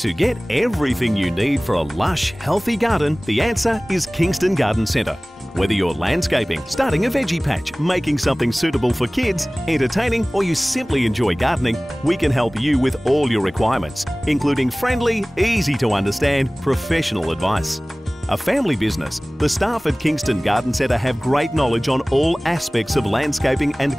To get everything you need for a lush, healthy garden, the answer is Kingston Garden Centre. Whether you're landscaping, starting a veggie patch, making something suitable for kids, entertaining, or you simply enjoy gardening, we can help you with all your requirements, including friendly, easy to understand, professional advice. A family business, the staff at Kingston Garden Centre have great knowledge on all aspects of landscaping and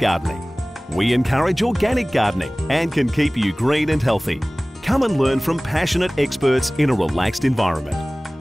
gardening. We encourage organic gardening and can keep you green and healthy. Come and learn from passionate experts in a relaxed environment.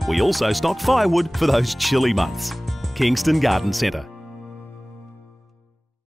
We also stock firewood for those chilly months. Kingston Garden Centre.